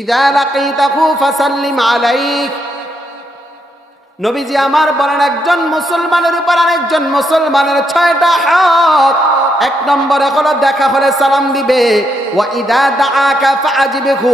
ইদা লাকিতাহু ফাসাল্লিম নবীজি আমার বলেন, একজন মুসলমানের উপর আরেকজন মুসলমানের ছয়টা এক নম্বরে হলো, দেখা হলে সালাম দিবে। ওয়া ইদা দাআকা ফাআজিবহু,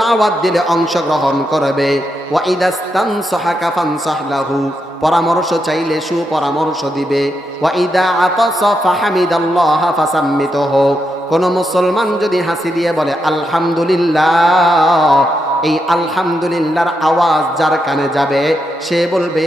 দাওয়াত দিলে অংশগ্রহণ করবে। ওয়া ইদা স্তানসাহাকা ফানসাহ লাহু, পরামর্শ চাইলে সুপরামর্শ দিবে। ওয়া ইদা আতাসা ফাহামিদাল্লাহ ফাসাম্মিতহু কোন মুসলমান যদি হাসি দিয়ে বলে, আলহামদুলিল্লাহ, এই আলহামদুলিল্লাহর আওয়াজ যার কানে যাবে, সে বলবে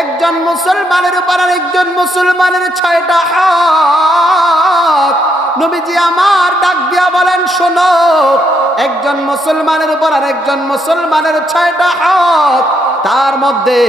একজন মুসলমানের উপর একজন মুসলমানের ছয়টা হাত। নবীজি আমার ডাক দিয়া বলেন, শোনো, একজন মুসলমানের উপর আর একজন মুসলমানের ছয়টা হাত। তার মধ্যে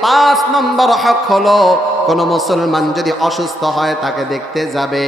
পাঁচ নম্বর হক হলো কোন মুসলমান যদি অসুস্থ হয় তাকে দেখতে যাবে।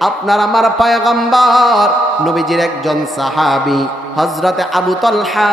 আপনার আমার পয়গম্বর, নবীজির একজন সাহাবি হজরতে আবু তলহা,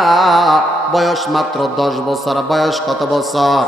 বয়স মাত্র দশ বছর। বয়স কত বছর?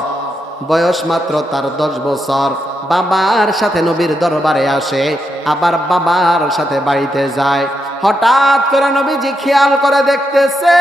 বয়স মাত্র তার দশ বছর। বাবার সাথে নবীর দরবারে আসে, আবার বাবার সাথে বাড়িতে যায়। হঠাৎ করে নবীজি খেয়াল করে দেখতেছে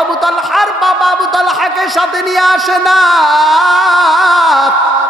আবু তালহার বাবা আবু তালহাকে সাথে নিয়ে আসে না।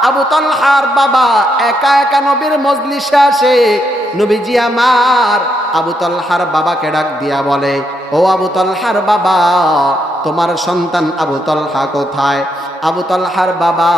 আবু তালহার বাবা একা একা নবীর মজলিসে আসে। নবীজি আমার আবু তালহার বাবাকে ডাক দিয়া বলে, ও আবু তালহার বাবা, তোমার সন্তান আবু তলহা কোথায়? আবু তলহার বাবা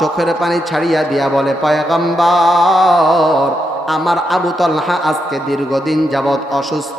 চোখের পানি ছাড়িয়া দিয়া বলে, পয়গম্বর, আমার আবু তলহা আজকে দীর্ঘদিন যাবৎ অসুস্থ।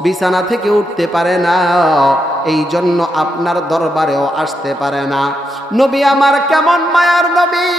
বিছানা থেকে উঠতে পারে না। এই জন্য আপনার দরবারেও আসতে পারে না। নবী আমার কেমন মায়ার নবী?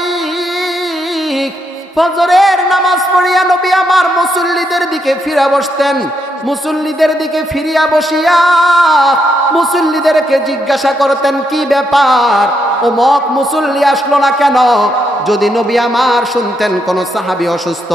ফজরের নামাজ পড়িয়া নবী আমার মুসল্লিদের দিকে ফিরে বসতেন। মুসল্লিদের দিকে ফিরিয়া বসিয়া মুসল্লিদেরকে জিজ্ঞাসা করতেন, কি ব্যাপার? ও মক মুসল্লি আসলো না কেন? যদি নবী আমার শুনতেন, কোন সাহাবি অসুস্থ,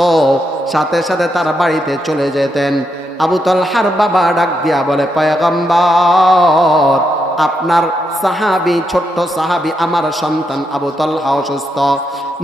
সাথে সাথে তার বাড়িতে চলে যেতেন। আবু তলহার বাবা ডাক দিয়া বলে, পয়গম্বর, আপনার সাহাবি, ছোট্ট সাহাবি আমার সন্তান আবু তলহা অসুস্থ।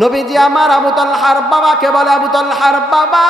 নবীজি আমার আবু তলহার বাবাকে বলে, আবু তলহার বাবা,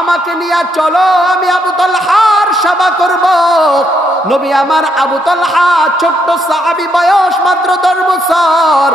আমাকে নিয়ে চলো, আমি আবু তলহার সেবা করব। নবী আমার আবু তলহা, ছোট্ট সাহাবি বয়স মাত্র দশ বছর।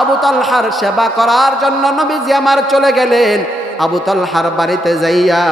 আবু তলহার সেবা করার জন্য নবীজি আমার চলে গেলেন। আবু হার বাড়িতে যাইয়া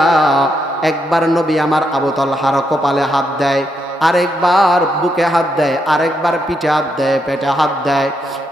একবার নবী আমার আবুতল হার কপালে হাত দেয়, আরেকবার বুকে হাত দেয়, আরেকবার পিঠে হাত দেয়, পেটে হাত দেয়।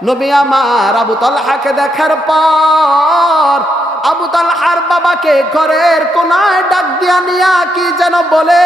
নবী আমার আবুতল হাকে দেখার পর আবু তালহার বাবাকে ঘরের কোনায় ডাক দিয়া নিয়া কি যেন বলে,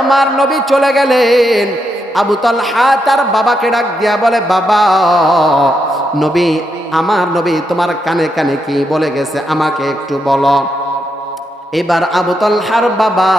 আমার নবী চলে গেলেন। আবু তালহা তার বাবাকে ডাক দিয়া বলে, বাবা নবী, আমার নবী তোমার কানে কানে কি বলে গেছে আমাকে একটু বলো। এবার আবু তালহার বাবা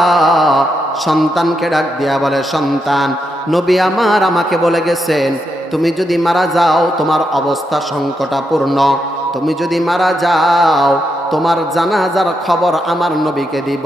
সন্তানকে ডাক দিয়া বলে, সন্তান, নবী আমার আমাকে বলে গেছেন, তুমি যদি মারা যাও, তোমার অবস্থা সংকটাপূর্ণ। তুমি যদি মারা যাও, তোমার জানাজার খবর আমার নবীকে দিব।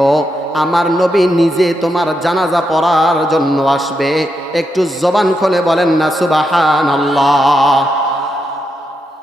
আমার নবী নিজে তোমার জানাজা পড়ার জন্য আসবে। একটু জবান খোলে বলেন না সুবাহান আল্লাহ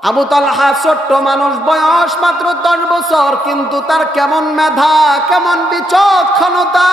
আবু তালহা ছোট্ট মানুষ, বয়স মাত্র দশ বছর, কিন্তু তার কেমন মেধা, কেমন বিচক্ষণতা?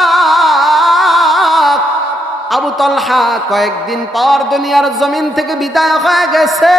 আবু তালহা কয়েকদিন পর দুনিয়ার জমিন থেকে বিদায় হয়ে গেছে।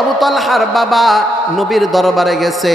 আবু তালহার বাবা নবীর দরবারে গেছে।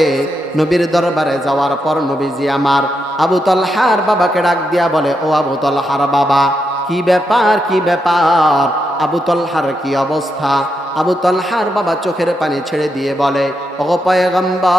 নবীর দরবারে যাওয়ার পর নবীজি আমার আবু তালহার বাবাকে ডাক দিয়া বলে, ও আবু তালহার বাবা, কি ব্যাপার কি ব্যাপার? আবু তলহার কি অবস্থা? আবু তলহার বাবা চোখের পানি ছেড়ে দিয়ে বলে ও পয়গম্বর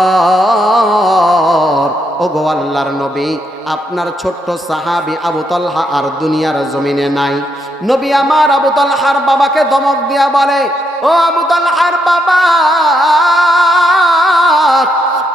ও গো আল্লাহর নবী, আপনার ছোট্ট সাহাবি আবু তলহা আর দুনিয়ার জমিনে নাই। নবী আমার আবু তলহার বাবাকে দমক দিয়া বলে, ও আবু তলহার বাবা,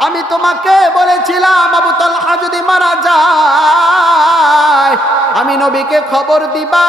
আমি তোমাকে বলেছিলাম আবু তলহা যদি মারা যায়, আমি নবীকে খবর দিবা।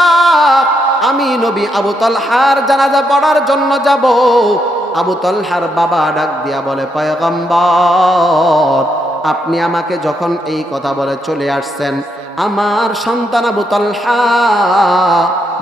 আমি নবী আবু তলহার জানাজা পড়ার জন্য যাব। আবু তলহার বাবা ডাক দিয়া বলে, পয়গম্বর, আপনি আমাকে যখন এই কথা বলে চলে আসছেন, আমার সন্তান আবু তলহা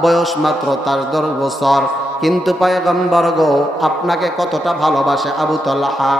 বয়স মাত্র তার দশ বছর। কিন্তু পয়গম্বর গো, আপনাকে কতটা ভালোবাসে আবু তল্লাহা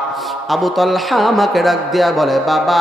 আবু তল্লাহা আমাকে ডাক দিয়া বলে, বাবা,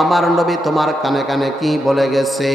আমার নবী তোমার কানে কানে কি বলে গেছে?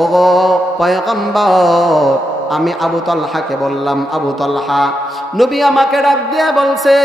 ও গো পয়গম্বর, আমি আবু তল্লাহাকে বললাম, আবু তল্লাহা নবী আমাকে ডাক দিয়ে বলছে,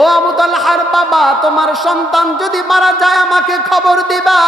ও আবু তল্লাহার বাবা, তোমার সন্তান যদি মারা যায় আমাকে খবর দিবা।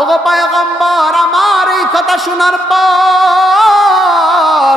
ও গো পয়গম্বর, আমার এই কথা শোনার পর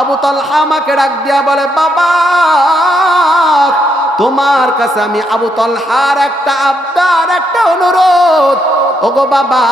আবু তল্লাহা আমাকে ডাক দিয়া বলে, বাবা, তোমার কাছে আমি আবু তলহার একটা আবদার, একটা অনুরোধ। ওগো বাবা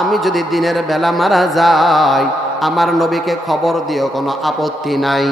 আমি যদি দিনের বেলা মারা যাই, আমার নবীকে খবর দিও কোনো আপত্তি নাই।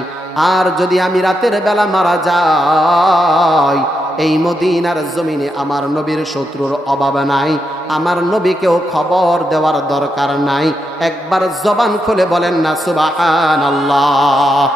আর যদি আমি রাতের বেলা মারা যাই, এই মদিনার জমিনে আমার নবীর শত্রুর অভাব নাই। আমার নবীকেও খবর দেওয়ার দরকার নাই। একবার জবান খুলে বলেন না সুবাহান আল্লাহ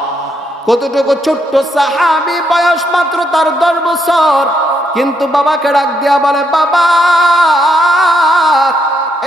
কতটুকু ছোট্ট সাহাবি, বয়স মাত্র তার দশ বছর। কিন্তু বাবাকে ডাক দিয়া বলে, বাবা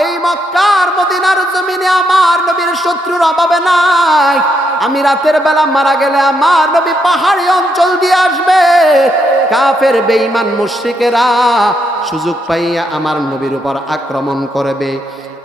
এই মক্কার মদিনার জমিনে আমার নবীর শত্রুর অভাবে নাই। আমি রাতের বেলা মারা গেলে আমার নবী পাহাড়ি অঞ্চল দিয়ে আসবে। কাফের, বেঈমান, মুশরিকেরা সুযোগ পাইয়া আমার নবীর উপর আক্রমণ করবে।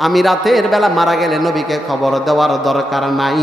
আমি রাতের বেলা মারা গেলে নবীকে খবর দেওয়ার দরকার নাই।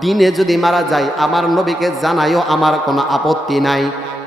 দিনে যদি মারা যায়, আমার নবীকে জানাইও আমার কোনো আপত্তি নাই।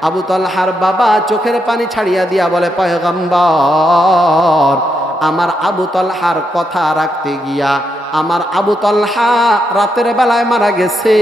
আবু তলহার বাবা চোখের পানি ছাড়িয়া দিয়া বলে, পয়গম্বর আমার আবু তলহার কথা রাখতে গিয়া আমার আবু তলহা রাতের বেলায় মারা গেছে।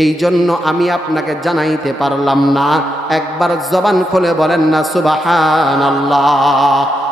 এই জন্য আমি আপনাকে জানাইতে পারলাম না। একবার জবান খুলে বলেন না সুবাহান আল্লাহ